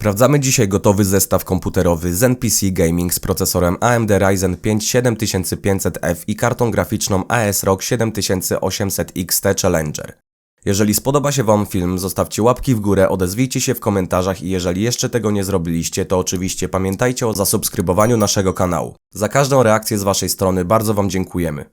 Sprawdzamy dzisiaj gotowy zestaw komputerowy Zen PC Gaming z procesorem AMD Ryzen 5 7500F i kartą graficzną ASRock 7800 XT Challenger. Jeżeli spodoba się Wam film, zostawcie łapki w górę, odezwijcie się w komentarzach i jeżeli jeszcze tego nie zrobiliście, to oczywiście pamiętajcie o zasubskrybowaniu naszego kanału. Za każdą reakcję z Waszej strony bardzo Wam dziękujemy.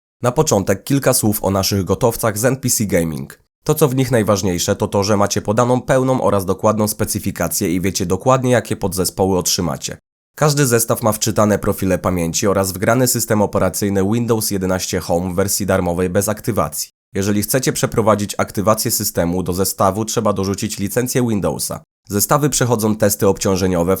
Na początek kilka słów o naszych gotowcach Zen PC Gaming. To co w nich najważniejsze to to, że macie podaną pełną oraz dokładną specyfikację i wiecie dokładnie jakie podzespoły otrzymacie. Każdy zestaw ma wczytane profile pamięci oraz wgrany system operacyjny Windows 11 Home w wersji darmowej bez aktywacji. Jeżeli chcecie przeprowadzić aktywację systemu, do zestawu trzeba dorzucić licencję Windowsa. Zestawy przechodzą testy obciążeniowe w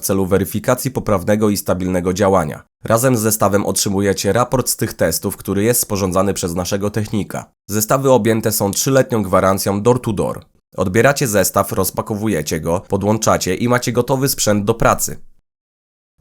celu weryfikacji poprawnego i stabilnego działania. Razem z zestawem otrzymujecie raport z tych testów, który jest sporządzany przez naszego technika. Zestawy objęte są 3-letnią gwarancją door to door. Odbieracie zestaw, rozpakowujecie go, podłączacie i macie gotowy sprzęt do pracy.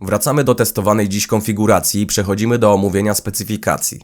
Wracamy do testowanej dziś konfiguracji i przechodzimy do omówienia specyfikacji.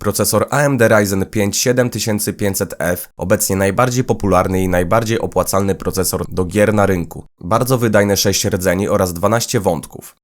Procesor AMD Ryzen 5 7500F, obecnie najbardziej popularny i najbardziej opłacalny procesor do gier na rynku. Bardzo wydajne 6 rdzeni oraz 12 wątków.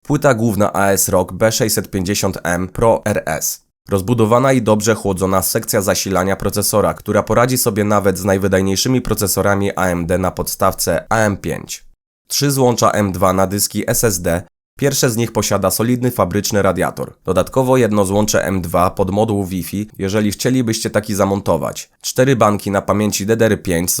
Płyta główna ASRock B650M Pro RS. Rozbudowana i dobrze chłodzona sekcja zasilania procesora, która poradzi sobie nawet z najwydajniejszymi procesorami AMD na podstawce AM5. Trzy złącza M2 na dyski SSD, Pierwsze z nich posiada solidny fabryczny radiator. Dodatkowo jedno złącze M2 pod moduł Wi-Fi, jeżeli chcielibyście taki zamontować. Cztery banki na pamięci DDR5 z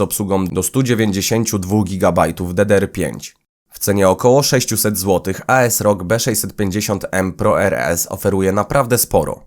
obsługą do 192 GB DDR5. W cenie około 600 zł ASRock B650M Pro RS oferuje naprawdę sporo.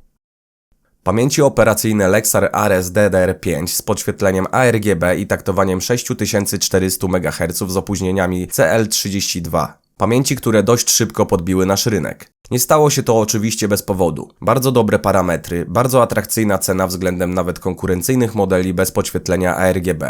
Pamięci operacyjne Lexar Ares DDR5 z podświetleniem ARGB i taktowaniem 6400 MHz z opóźnieniami CL32. Pamięci, które dość szybko podbiły nasz rynek. Nie stało się to oczywiście bez powodu. Bardzo dobre parametry, bardzo atrakcyjna cena względem nawet konkurencyjnych modeli bez podświetlenia ARGB.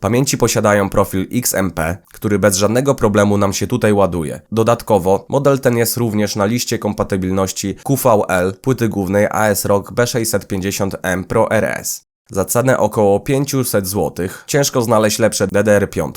Pamięci posiadają profil XMP, który bez żadnego problemu nam się tutaj ładuje. Dodatkowo, model ten jest również na liście kompatybilności QVL płyty głównej ASRock B650M Pro RS. Za cenę około 500 zł ciężko znaleźć lepsze DDR5.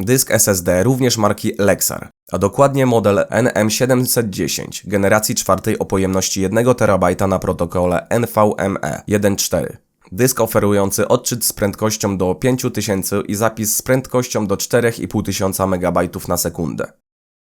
Dysk SSD również marki Lexar, a dokładnie model NM710 generacji czwartej o pojemności 1 TB na protokole NVMe 1.4. Dysk oferujący odczyt z prędkością do 5000 i zapis z prędkością do 4500 MB na sekundę.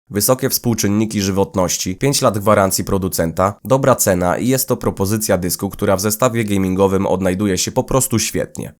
Wysokie współczynniki żywotności, 5 lat gwarancji producenta, dobra cena i jest to propozycja dysku, która w zestawie gamingowym odnajduje się po prostu świetnie.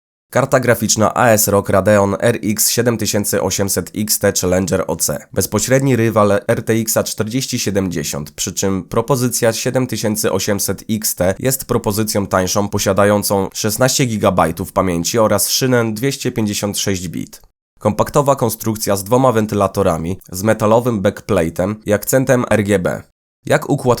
Karta graficzna ASRock Radeon RX 7800 XT Challenger OC. Bezpośredni rywal RTX 4070, przy czym propozycja 7800 XT jest propozycją tańszą posiadającą 16 GB pamięci oraz szynę 256 bit. Kompaktowa konstrukcja z dwoma wentylatorami, z metalowym backplate'em i akcentem RGB. Jak układ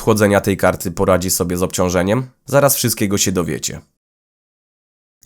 chłodzenia tej karty poradzi sobie z obciążeniem? Zaraz wszystkiego się dowiecie.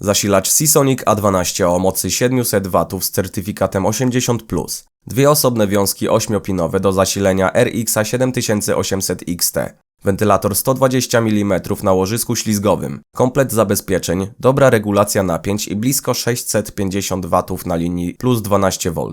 Zasilacz Seasonic A12 o mocy 700 W z certyfikatem 80+. Dwie osobne wiązki 8-pinowe do zasilenia RX 7800 XT. Wentylator 120 mm na łożysku ślizgowym. Komplet zabezpieczeń, dobra regulacja napięć i blisko 650 W na linii plus 12 V.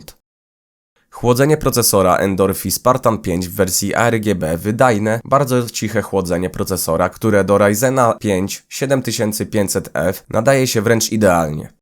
Chłodzenie procesora Endorphi Spartan 5 w wersji ARGB wydajne, bardzo ciche chłodzenie procesora, które do Ryzena 5 7500F nadaje się wręcz idealnie.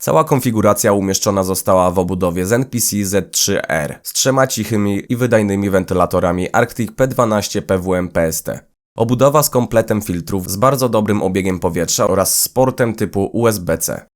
Cała konfiguracja umieszczona została w obudowie Zen PC Z3R z trzema cichymi i wydajnymi wentylatorami Arctic P12 PWM PST. Obudowa z kompletem filtrów z bardzo dobrym obiegiem powietrza oraz z portem typu USB-C.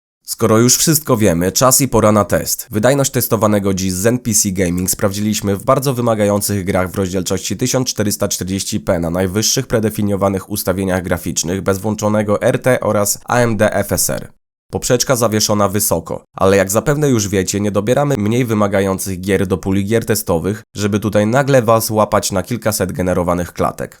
Skoro już wszystko wiemy, czas i pora na test. Wydajność testowanego dziś z NPC Gaming sprawdziliśmy w bardzo wymagających grach w rozdzielczości 1440p na najwyższych predefiniowanych ustawieniach graficznych bez włączonego RT oraz AMD FSR. Poprzeczka zawieszona wysoko, ale jak zapewne już wiecie, nie dobieramy mniej wymagających gier do puli gier testowych, żeby tutaj nagle was łapać na kilkaset generowanych klatek.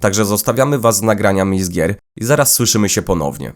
Także zostawiamy was z nagraniami z gier i zaraz słyszymy się ponownie.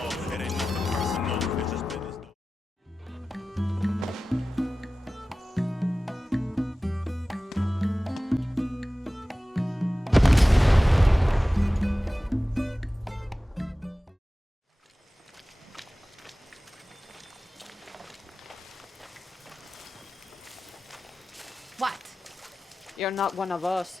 You're not one of us.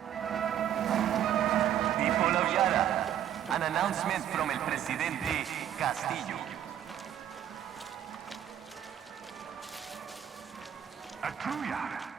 People of Yara, an announcement from el presidente Castillo. A true Yara.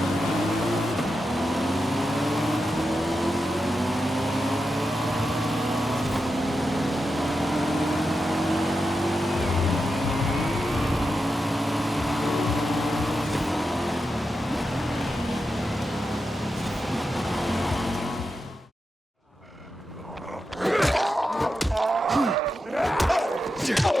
helicopter.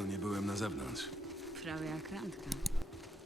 Dawno nie byłem na zewnątrz. Prawie jak randka.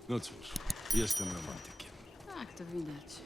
No cóż, jestem romantykiem. Tak, to widać.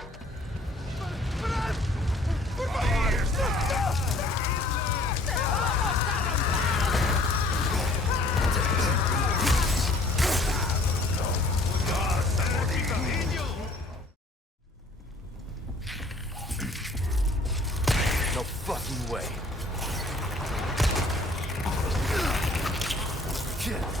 Gotcha!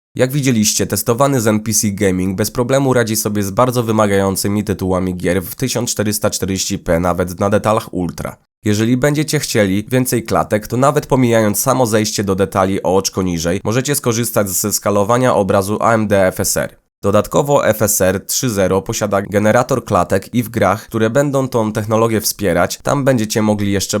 Jak widzieliście, testowany z NPC Gaming bez problemu radzi sobie z bardzo wymagającymi tytułami gier w 1440p nawet na detalach ultra. Jeżeli będziecie chcieli więcej klatek, to nawet pomijając samo zejście do detali o oczko niżej, możecie skorzystać ze skalowania obrazu AMD FSR. Dodatkowo FSR 3.0 posiada generator klatek i w grach, które będą tą technologię wspierać, tam będziecie mogli jeszcze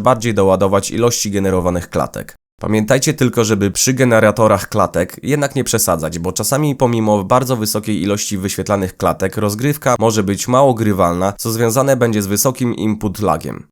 bardziej doładować ilości generowanych klatek. Pamiętajcie tylko, żeby przy generatorach klatek jednak nie przesadzać, bo czasami pomimo bardzo wysokiej ilości wyświetlanych klatek rozgrywka może być mało grywalna, co związane będzie z wysokim input lagiem.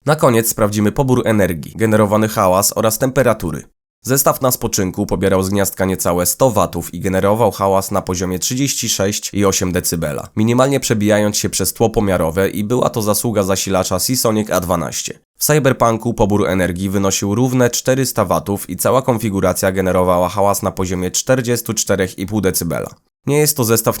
Na koniec sprawdzimy pobór energii, generowany hałas oraz temperatury. Zestaw na spoczynku pobierał z gniazdka niecałe 100 W i generował hałas na poziomie 36,8 dB, minimalnie przebijając się przez tło pomiarowe i była to zasługa zasilacza Seasonic A12. W Cyberpunku pobór energii wynosił równe 400 W i cała konfiguracja generowała hałas na poziomie 44,5 dB. Nie jest to zestaw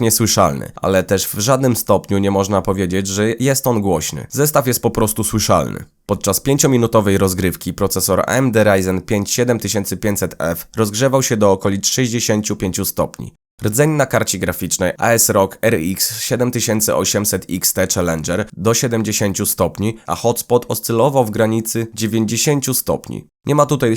niesłyszalny, ale też w żadnym stopniu nie można powiedzieć, że jest on głośny. Zestaw jest po prostu słyszalny. Podczas 5-minutowej rozgrywki procesor AMD Ryzen 5 7500F rozgrzewał się do okolic 65 stopni. Rdzeń na karcie graficznej ASRock RX 7800 XT Challenger do 70 stopni, a hotspot oscylował w granicy 90 stopni. Nie ma tutaj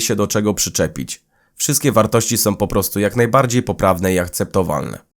się do czego przyczepić. Wszystkie wartości są po prostu jak najbardziej poprawne i akceptowalne.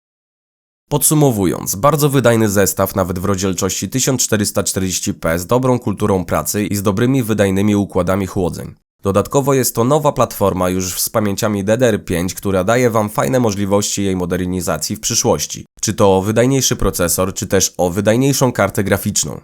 Podsumowując, bardzo wydajny zestaw nawet w rozdzielczości 1440p z dobrą kulturą pracy i z dobrymi wydajnymi układami chłodzeń. Dodatkowo jest to nowa platforma już z pamięciami DDR5, która daje Wam fajne możliwości jej modernizacji w przyszłości. Czy to o wydajniejszy procesor, czy też o wydajniejszą kartę graficzną.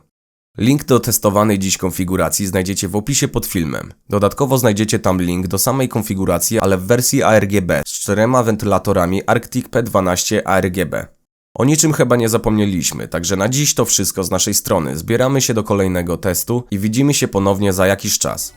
Link do testowanej dziś konfiguracji znajdziecie w opisie pod filmem. Dodatkowo znajdziecie tam link do samej konfiguracji, ale w wersji ARGB z czterema wentylatorami Arctic P12 ARGB. O niczym chyba nie zapomnieliśmy, także na dziś to wszystko z naszej strony. Zbieramy się do kolejnego testu i widzimy się ponownie za jakiś czas.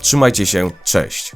Trzymajcie się, cześć!